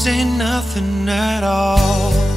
say nothing at all.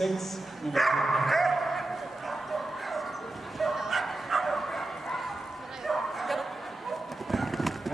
Seks minutter.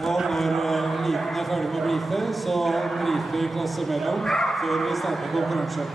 Og når liten eliten er ferdig med å brife, så brifer klasse mellom før vi starter konkurranse.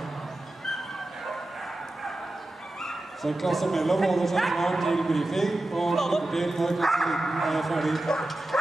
Så klasse mellom holder seg klar til brifing og klipper til når klasse eliten er ferdig.